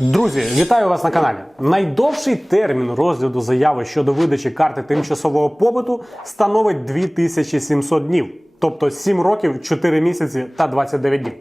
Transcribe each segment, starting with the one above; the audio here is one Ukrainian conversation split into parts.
Друзі, вітаю вас на каналі. Найдовший термін розгляду заяви щодо видачі карти тимчасового побуту становить 2700 днів, тобто 7 років, 4 місяці та 29 днів.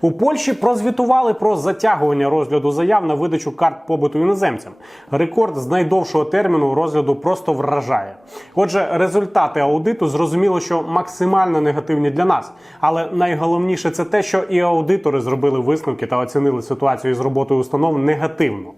У Польщі прозвітували про затягування розгляду заяв на видачу карт побуту іноземцям. Рекорд з найдовшого терміну розгляду просто вражає. Отже, результати аудиту зрозуміло, що максимально негативні для нас. Але найголовніше це те, що і аудитори зробили висновки та оцінили ситуацію з роботою установ негативно.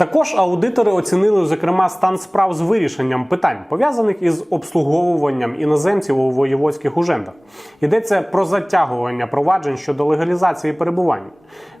Також аудитори оцінили, зокрема, стан справ з вирішенням питань, пов'язаних із обслуговуванням іноземців у воєводських ужендах. Йдеться про затягування проваджень щодо легалізації перебування.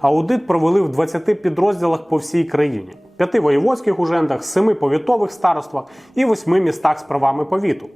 Аудит провели в 20 підрозділах по всій країні: п'яти воєводських ужендах, семи повітових староствах і восьми містах з правами повіту.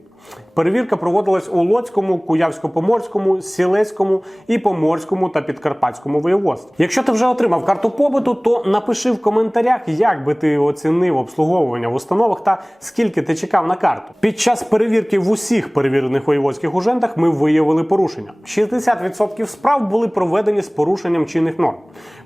Перевірка проводилась у Лоцькому, Куявсько-Поморському, Сілецькому і Поморському та Підкарпатському воєводстві. Якщо ти вже отримав карту побуту, то напиши в коментарях, як би ти оцінив обслуговування в установах та скільки ти чекав на карту. Під час перевірки в усіх перевірених воєводських ужендах ми виявили порушення. 60% справ були проведені з порушенням чинних норм.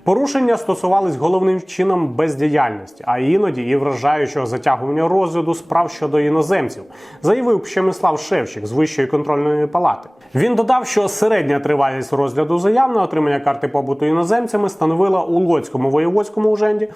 Порушення стосувались головним чином бездіяльності, а іноді і вражаючого затягування розгляду справ щодо іноземців, заявив Щемислав Шевчик з Вищої контрольної палати. Він додав, що середня тривалість розгляду заяв на отримання карти побуту іноземцями становила у Лоцькому воєводському уженді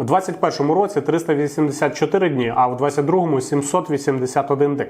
у 2021 році 384 дні, а в 2022 – 781 день.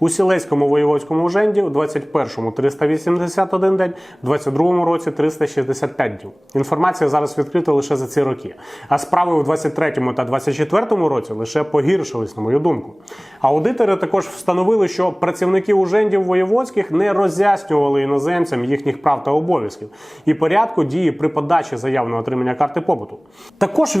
У Сілецькому воєводському уженді у 2021 – 381 день, у 2022 році 365 днів. Інформація зараз відкрита лише за ці роки. А справи у 2023 та 2024 році лише погіршились, на мою думку. Аудитори також встановили, що працівники ужендів воєводських не роз'яснювали іноземцям їхніх прав та обов'язків і порядку дії при подачі заяв на отримання карти побуту. Також в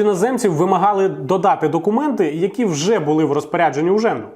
іноземців вимагали додати документи, які вже були в розпорядженні уженду.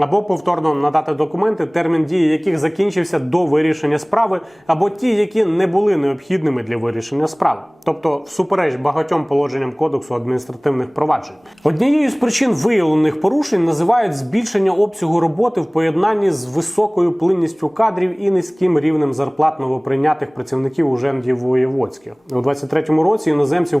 Або повторно надати документи, термін дії яких закінчився до вирішення справи, або ті, які не були необхідними для вирішення справи, тобто всупереч багатьом положенням кодексу адміністративних проваджень. Однією з причин виявлених порушень називають збільшення обсягу роботи в поєднанні з високою плинністю кадрів і низьким рівнем зарплат новоприйнятих працівників ужендів воєводських. У 23-му році іноземці в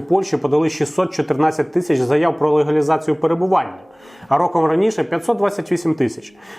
Польщі подали 614 тисяч заяв про легалізацію перебування а роком раніше 528 тисяч.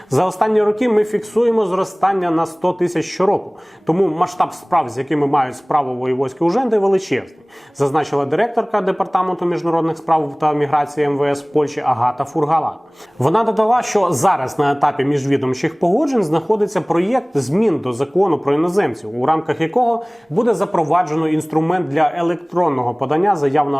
За останні роки ми фіксуємо зростання на 100 тисяч щороку. Тому масштаб справ, з якими мають справу воєводські уженди, величезний, зазначила директорка департаменту міжнародних справ та міграції МВС Польщі Агата Фургала. Вона додала, що зараз на етапі міжвідомчих погоджень знаходиться проєкт змін до закону про іноземців, у рамках якого буде запроваджено інструмент для електронного подання заяв на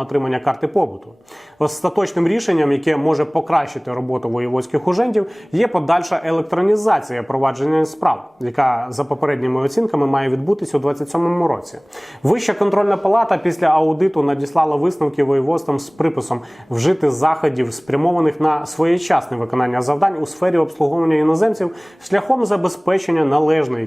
отримання карти побуту. Остаточним рішенням, яке може покращити роботу воєводських ужендів, є подальша електронізація провадження справ, яка за попередніми оцінками має відбутися у 2027 році. Вища контрольна палата після аудиту надіслала висновки воєводствам з приписом вжити заходів, спрямованих на своєчасне виконання завдань у сфері обслуговування іноземців шляхом забезпечення належної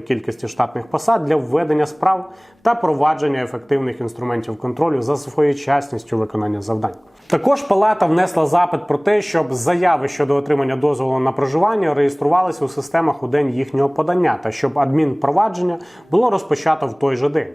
кількості штатних посад для введення справ та провадження ефективних інструментів контролю за своєчасністю виконання завдань. Також палата внесла запит про те, щоб заяви щодо отримання дозволу на проживання реєструвалися у системах у день їхнього подання, та щоб адмінпровадження було розпочато в той же день.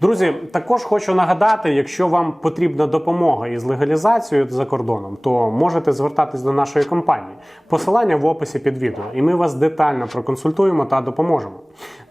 Друзі, також хочу нагадати, якщо вам потрібна допомога із легалізацією за кордоном, то можете звертатись до нашої компанії. Посилання в описі під відео, і ми вас детально проконсультуємо та допоможемо.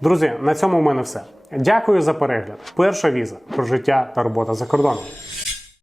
Друзі, на цьому в мене все. Дякую за перегляд. Перша віза про життя та робота за кордоном.